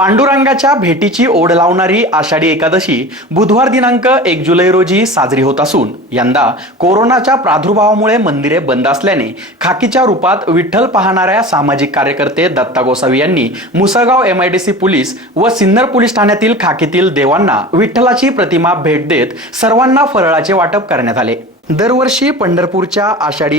पांडुरंगाच्या भेटीची ओढ लावणारी आषाढी एकादशी बुधवार दिनांक एक जुलै रोजी साजरी होत असून यंदा कोरोनाच्या प्रादुर्भावामुळे मंदिरे बंद असल्याने खाकीच्या रूपात विठ्ठल पाहणाऱ्या सामाजिक कार्यकर्ते दत्ता गोसावी यांनी मुसळगाव सी पोलीस व सिन्नर पोलीस ठाण्यातील खाकीतील देवांना विठ्ठलाची प्रतिमा भेट देत सर्वांना फराळाचे वाटप करण्यात आले. दरवर्षी पंढरपूरच्या आषाढी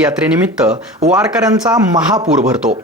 यात्रेनिमित्त वारकऱ्यांचा महापूर भरतो.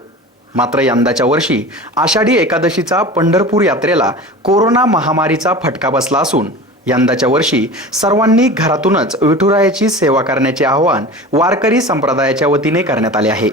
मात्र यंदाच्या वर्षी आषाढी एकादशीचा पंढरपूर यात्रेला कोरोना महामारीचा फटका बसला असून यंदाच्या वर्षी सर्वांनी घरातूनच विठुरायाची सेवा करण्याचे आवाहन वारकरी संप्रदायाच्या वतीने करण्यात आले आहे.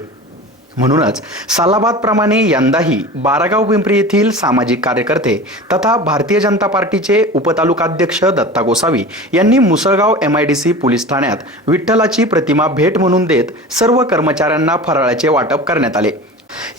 म्हणूनच सालाबादप्रमाणे यंदाही बारागाव पिंपरी येथील सामाजिक कार्यकर्ते तथा भारतीय जनता पार्टीचे उपतालुकाध्यक्ष दत्ता गोसावी यांनी Musalgaon M I D C police ठाण्यात विठ्ठलाची प्रतिमा भेट म्हणून देत सर्व कर्मचाऱ्यांना फराळाचे वाटप करण्यात आले.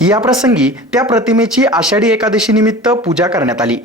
या प्रसंगी त्या प्रतिमेची आषाढी एकादशी निमित्त पूजा करण्यात आली.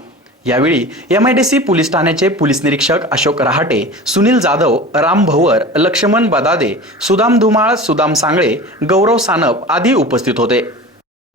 यावेळी M I D C police ठाण्याचे पोलीस निरीक्षक अशोक रहाटे सुनील जाधव राम भवर लक्ष्मण बदादे सुदाम धुमाळ सुदाम सांगळे गौरव सानप आदी उपस्थित होते.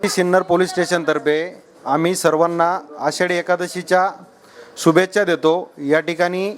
सिन्नर पोलीस स्टेशनतर्फे आम्ही सर्वांना आषाढी एकादशीच्या शुभेच्छा देतो. या ठिकाणी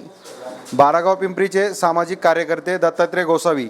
बारागाव पिंपरीचे सामाजिक कार्यकर्ते दत्तात्रय गोसावी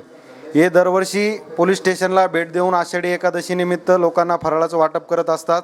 हे दरवर्षी पोलीस स्टेशनला भेट देऊन आषाढी एकादशीनिमित्त लोकांना फराळाचं वाटप करत असतात.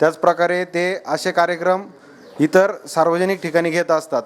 त्याचप्रकारे ते असे कार्यक्रम इतर सार्वजनिक ठिकाणी घेत असतात.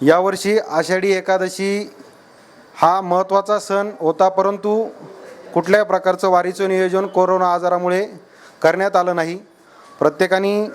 यावर्षी आषाढी एकादशी हा महत्त्वाचा सण होता परंतु कुठल्याही प्रकारचं वारीचं नियोजन कोरोना आजारामुळे करण्यात आलं नाही. प्रत्येकाने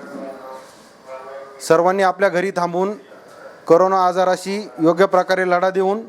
सर्वांनी आपल्या घरी थांबून करोना आजाराशी योग्य प्रकारे लढा देऊन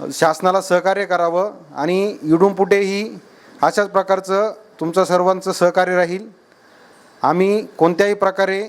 शासनाला सहकार्य करावं आणि इडून पुढेही अशाच प्रकारचं तुमचं सर्वांचं सहकार्य राहील. आम्ही कोणत्याही प्रकारे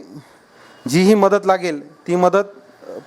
जीही मदत लागेल ती मदत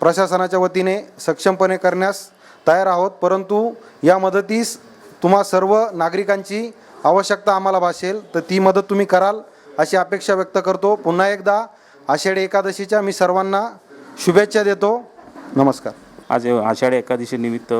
प्रशासनाच्या वतीने सक्षमपणे करण्यास तयार आहोत. परंतु या मदतीस तुम्हा सर्व नागरिकांची आवश्यकता आम्हाला भासेल तर ती मदत तुम्ही कराल अशी अपेक्षा व्यक्त करतो. पुन्हा एकदा आषाढी एकादशीच्या मी सर्वांना शुभेच्छा देतो. नमस्कार. आज आषाढी एकादशी निमित्त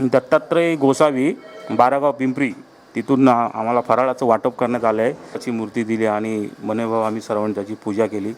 दत्तात्रय गोसावी बारागाव पिंपरी तिथून आम्हाला फराळाचं वाटप करण्यात आलं आहे त्याची मूर्ती दिली आणि मनेभाव आम्ही सर्वांनी त्याची पूजा केली.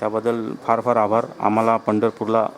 त्याबद्दल फार फार आभार. आम्हाला पंढरपूरला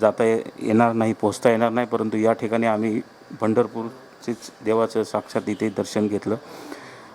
जाता ये- येणार नाही पोचता येणार नाही परंतु या ठिकाणी आम्ही पंढरपूरचेच देवाचं साक्षात इथे दर्शन घेतलं.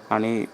आणि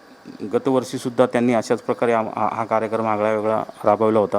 गतवर्षीसुद्धा त्यांनी अशाच प्रकारे आम- हा हा कार्यक्रम आगळा वेगळा राबवला होता.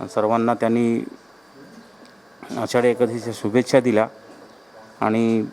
आणि सर्वांना त्यांनी आषाढी एकादशीच्या शुभेच्छा दिल्या. आणि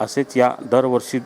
असेच या दरवर्षी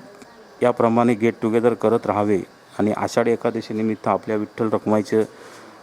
याप्रमाणे गेट टुगेदर करत राहावे आणि आषाढी एकादशीनिमित्त आपल्या विठ्ठल रखुमाईचं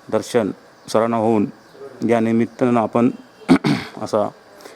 दर्शन सरांना होऊन या निमित्तानं आपण असा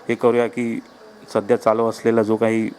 हे करूया की सध्या चालू असलेला जो काही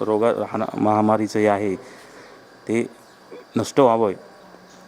रोगा राहणार महामारीचं हे आहे ते नष्ट व्हावं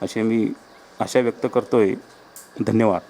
असे मी आशा व्यक्त करतो आहे धन्यवाद.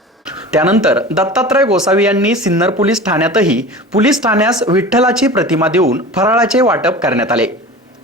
त्यानंतर दत्तात्रय गोसावी यांनी सिन्नर पोलीस ठाण्यातही पोलीस ठाण्यास विठ्ठलाची प्रतिमा देऊन फराळाचे वाटप करण्यात आले.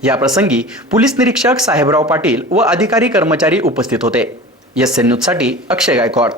या प्रसंगी पोलीस निरीक्षक साहेबराव पाटील व अधिकारी कर्मचारी उपस्थित होते. एस एन न्यूजसाठी अक्षय गायकवाड.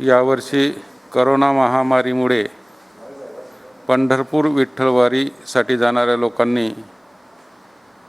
यावर्षी करोना महामारीमुळे पंढरपूर विठ्ठलवारीसाठी जाणाऱ्या लोकांनी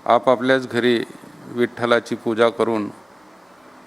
आपापल्याच घरी विठ्ठलाची पूजा करून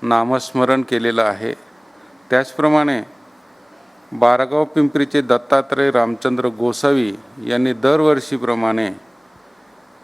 नामस्मरण केलेलं आहे. त्याचप्रमाणे बारागाव पिंपरीचे दत्तात्रय रामचंद्र गोसावी यांनी दरवर्षीप्रमाणे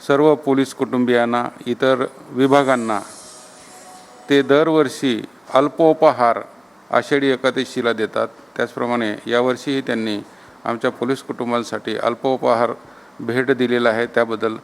सर्व पोलीस कुटुंबियांना इतर विभागांना ते दरवर्षी अल्पोपहार आषाढी एकादशीला देतात. त्याचप्रमाणे यावर्षीही त्यांनी आमच्या पोलीस कुटुंबांसाठी अल्पोपहार भेट दिलेला आहे. त्याबद्दल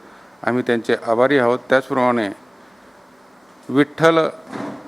आम्ही त्यांचे आभारी आहोत. त्याचप्रमाणे विठ्ठल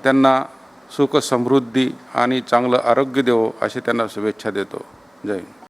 त्यांना सुख समृद्धी आणि चांगलं आरोग्य देवो अशी त्यांना शुभेच्छा देतो. जय